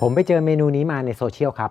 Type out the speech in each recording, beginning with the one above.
ผมไปเจอเมนูนี้มาในโซเชียลครับ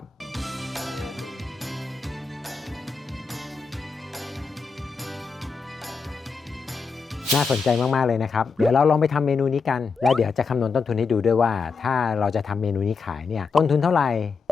น่าสนใจมาก ๆ เลยนะครับ เดี๋ยวเราลองไปทำเมนูนี้กัน แล้วเดี๋ยวจะคำนวณต้นทุนให้ดูด้วยว่า ถ้าเราจะทำเมนูนี้ขายเนี่ย ต้นทุนเท่าไหร่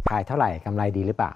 ขายเท่าไหร่กำไรดีหรือเปล่า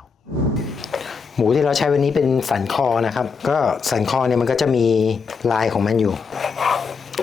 หมูที่เราใช้วันนี้เป็นสันคอนะครับ ก็สันคอเนี่ยมันก็จะมีลายของมันอยู่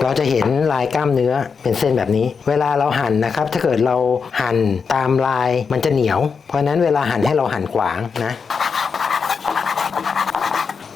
เราจะเห็นลายกล้ามเนื้อเป็นเส้นแบบนี้ เวลาเราหั่นนะครับ ถ้าเกิดเราหั่นตามลายมันจะเหนียว เพราะนั้นเวลาหั่นให้เราหั่นขวางนะ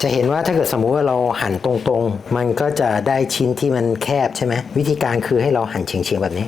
จะเห็นว่าถ้าเกิดสมมุติว่าเราหั่นตรงๆ มันก็จะได้ชิ้นที่มันแคบใช่ไหมวิธีการคือให้เราหั่นเฉียงๆแบบนี้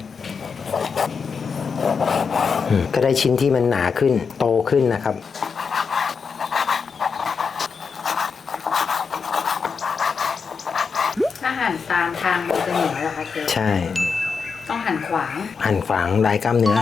ก็ได้ชิ้นที่มันหนาขึ้นโตขึ้นนะครับ ถ้าหั่น ตามทางมันจะเหนียวเหรอคะเชฟใช่ ต้องหั่นขวางหั่นฝางลายกล้ามเนื้อ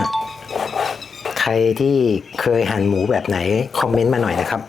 ใครที่เคยหั่นหมูแบบไหน คอมเมนต์มาหน่อยนะครับ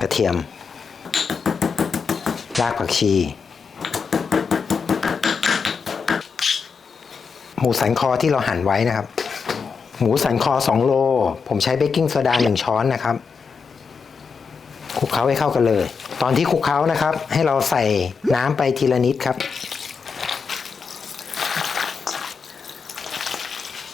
กระเทียม รากผักชี หมูสันคอที่เราหั่นไว้นะครับ หมูสันคอ 2 โล ผมใช้เบกกิ้งโซดา 1 ช้อนนะครับค ลุกเคล้าให้เข้ากันเลย ตอนที่คลุกเคล้านะครับ ให้เราใส่น้ำไปทีละนิดครับ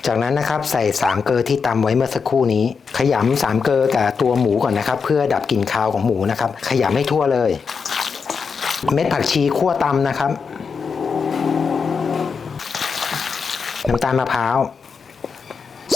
จากนั้นนะครับใส่สามเกลือที่ตำไว้เมื่อสักครู่นี้ ขยำสามเกลือกับตัวหมูก่อนนะครับ เพื่อดับกลิ่นคาวของหมูนะครับ ขยำให้ทั่วเลย เม็ดผักชีคั่วตำนะครับน้ำตาลมะพร้าว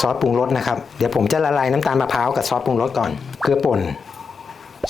ซอสปรุงรสนะครับ เดี๋ยวผมจะละลายน้ำตาลมะพร้าวกับซอสปรุงรสก่อน เกลือป่น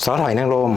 ซอสหอยนางรม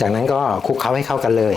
จากนั้นก็คลุกเคล้าให้เข้ากันเลย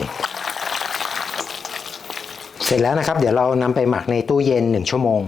เสร็จแล้วนะครับ เดี๋ยวเรานำไปหมักในตู้เย็น 1 ชั่วโมง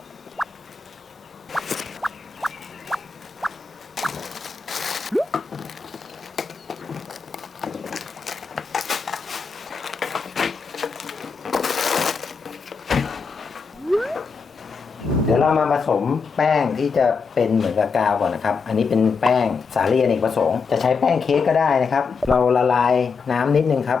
เรามาผสมแป้งที่จะเป็นเหมือนกับกาวก่อนนะครับ อันนี้เป็นแป้งสาลีอเนกประสงค์ จะใช้แป้งเค้กก็ได้นะครับ เราละลายน้ำนิดนึงครับ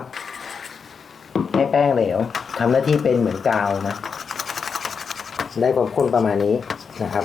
ให้แป้งเหลวทำหน้าที่เป็นเหมือนกาวนะ ได้ความข้นประมาณนี้นะครับ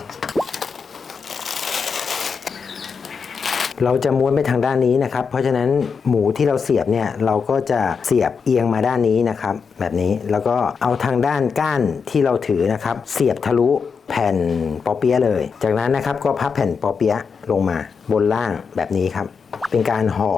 เราจะม้วนไปทางด้านนี้นะครับ เพราะฉะนั้นหมูที่เราเสียบเนี่ยเราก็จะเสียบเอียงมาด้านนี้นะครับ แบบนี้แล้วก็เอาทางด้านก้านที่เราถือนะครับ เสียบทะลุ แผ่นปอเปี๊ยะเลย จากนั้นนะครับก็พับแผ่นปอเปี๊ยะลงมาบนล่างแบบนี้ครับ เป็นการห่อ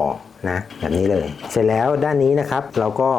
นะแบบนี้เลย เสร็จแล้วด้านนี้นะครับเราก็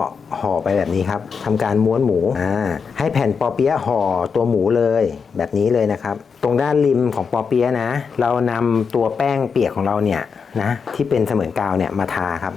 ห่อไปแบบนี้ครับทำการม้วนหมูอ่าให้แผ่นปอเปี๊ยะห่อตัวหมูเลยแบบนี้เลยนะครับ ตรงด้านริมของปอเปี๊ยะนะ เรานำตัวแป้งเปียกของเราเนี่ยนะที่เป็นเสมือนกาวเนี่ยมาทาครับ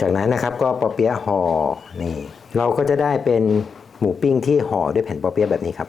จากนั้นนะครับก็ปอเปี๊ยะห่อนี่เราก็จะได้เป็นหมูปิ้งที่ห่อด้วยแผ่นปอเปี๊ยะแบบนี้ครับ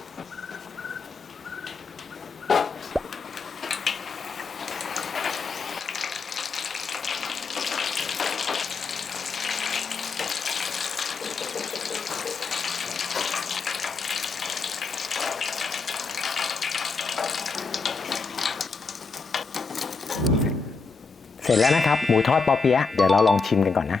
เสร็จแล้วนะครับ หมูทอดปอเปี๊ยะเดี๋ยวเราลองชิมกันก่อนนะ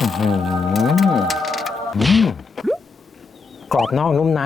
อื้อหืมกรอบนอกนุ่มใน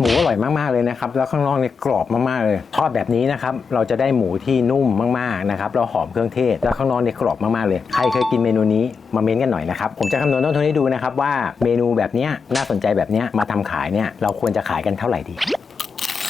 หมูอร่อยมากๆเลยนะครับ แล้วข้างนอกเนี่ยกรอบมากๆเลย ทอดแบบนี้นะครับ เราจะได้หมูที่นุ่มมากๆนะครับเราหอมเครื่องเทศ แล้วข้างนอกเนี่ยกรอบมากๆเลย ใครเคยกินเมนูนี้มาเม้นกันหน่อยนะครับ ผมจะคำนวณต้นทุนให้ดูนะครับว่าเมนูแบบนี้น่าสนใจแบบนี้มาทำขายเนี่ย เราควรจะขายกันเท่าไหร่ดี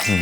อื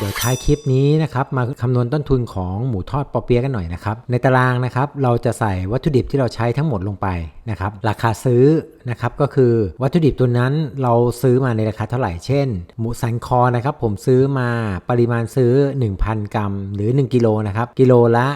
เดี๋ยวท้ายคลิปนี้นะครับมาคำนวณต้นทุนของหมูทอดปอเปี๊ยะกันหน่อยนะครับในตารางนะครับเราจะใส่วัตถุดิบที่เราใช้ทั้งหมดลงไปนะครับราคาซื้อนะครับก็คือวัตถุดิบตัวนั้นเราซื้อมาในราคาเท่าไหร่เช่น หมูสันคอนะครับผมซื้อมาปริมาณซื้อ 1,000 กรัม หรือ 1 กิโลนะครับกิโลละ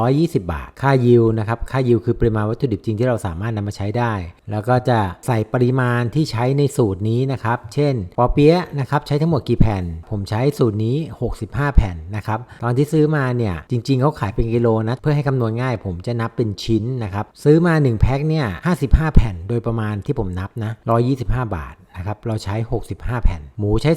220 บาท ค่ายิวนะครับค่ายิวคือปริมาณวัตถุดิบจริงที่เราสามารถนำมาใช้ได้ แล้วก็จะใส่ปริมาณที่ใช้ในสูตรนี้นะครับเช่นปอเปี๊ยะนะครับใช้ทั้งหมดกี่แผ่น ผมใช้สูตรนี้65 แผ่นนะครับ ตอนที่ซื้อมาเนี่ยจริง ๆเขาขายเป็นกิโลนะเพื่อให้คำนวณง่าย ผมจะนับเป็นชิ้นนะครับซื้อมา 1 แพ็คเนี่ย55 แผ่นโดยประมาณที่ผมนับนะ125 บาท นะครับเราใช้ 65 แผ่น หมูใช้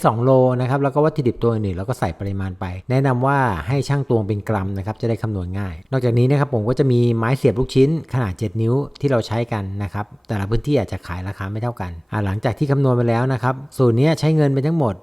2 โลนะครับแล้วก็วัตถุดิบตัวอื่นๆเราก็ใส่ปริมาณไป แนะนำว่าให้ช่างตวงเป็นกรัมนะครับจะได้คำนวณง่าย นอกจากนี้นะครับผมก็จะมีไม้เสียบลูกชิ้นขนาด 7 นิ้วที่เราใช้กันนะครับแต่ละพื้นที่อาจจะขายราคาไม่เท่ากัน หลังจากที่คำนวณไปแล้วนะครับสูตรนี้ใช้เงินไปทั้งหมด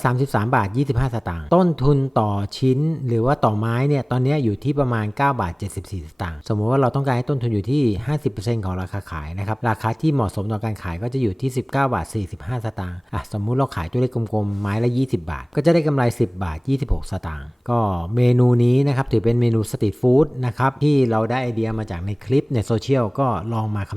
633 บาท 25 สตางค์ต้นทุนต่อชิ้น หรือว่าต่อไม้เนี่ยตอนนี้อยู่ที่ประมาณ 9 บาท 74 สตางค์สมมติว่าเราต้องการให้ต้นทุนอยู่ที่ 50%ของราคาขายนะครับราคาที่เหมาะสมต่อการขายก็จะอยู่ที่ 19 บาท45 สตางค์อะสมมุติเราขายตัวเลขกลมๆ ไม้ละ 20 บาท ก็จะได้กำไร 10 บาท 26 สตางค์ก็เมนูนี้นะครับถือเป็นเมนูสตรีทฟู้ดนะครับที่เราได้ไอเดียมาจากในคลิปในโซเชียลก็ลองมาค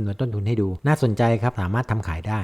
ำนวณต้นทุนให้ดู น่าสนใจครับสามารถทำขายได้